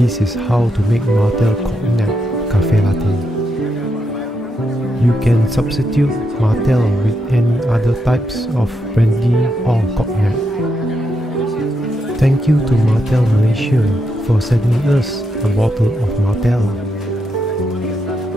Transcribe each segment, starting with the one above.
This is how to make Martell Cognac Cafe Latte. You can substitute Martell with any other types of brandy or cognac. Thank you to Martell Malaysia for sending us a bottle of Martell.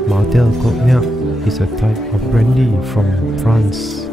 Martell Cognac is a type of brandy from France.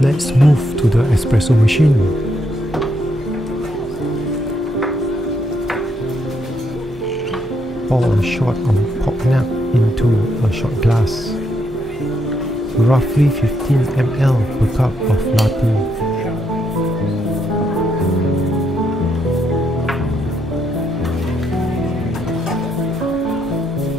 Let's move to the espresso machine. Pour a shot of cognac into a shot glass. Roughly 15 ml per cup of latte.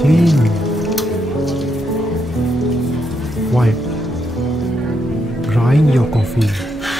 Clean. Wipe. Grind your coffee.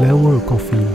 Lower coffee.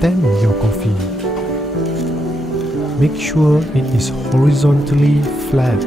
Then your coffee. Make sure it is horizontally flat.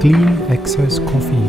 Clean excess coffee.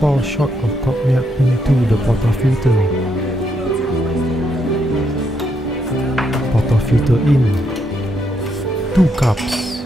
Pour a shot of cognac into the portafilter. Portafilter in. 2 cups.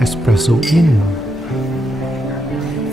Espresso in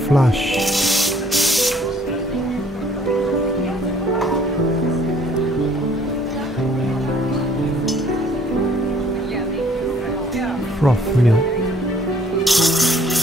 flush. Froth milk.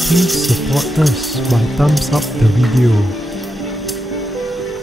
Please support us by thumbs up the video.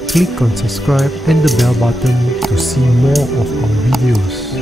Click on subscribe and the bell button to see more of our videos.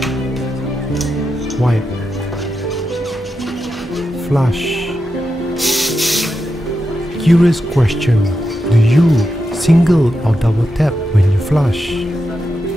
Wipe. Flush. Curious question Do you single or double tap when you flush?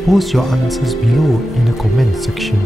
Post your answers below in the comment section.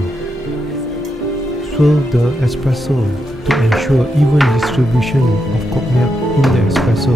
Swirl the espresso to ensure even distribution of cognac in the espresso.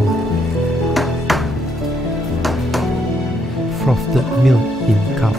Frothed milk in cup.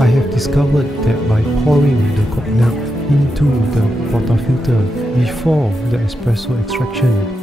I have discovered that by pouring the cognac into the portafilter before the espresso extraction,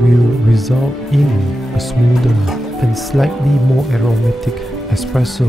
will result in a smoother and slightly more aromatic espresso.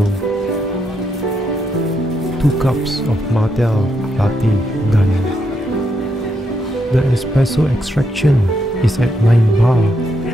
2 cups of Martell latte done. The espresso extraction is at 9 bar,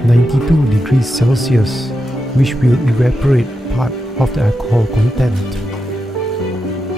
92 degrees Celsius, which will evaporate part of the alcohol content.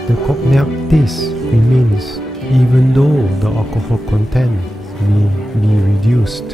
The cognac taste remains even though the alcohol content may be reduced.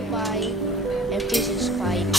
Goodbye and be subscribed.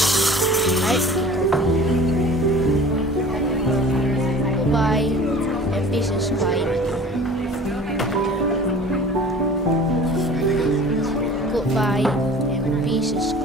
Goodbye and be subscribed.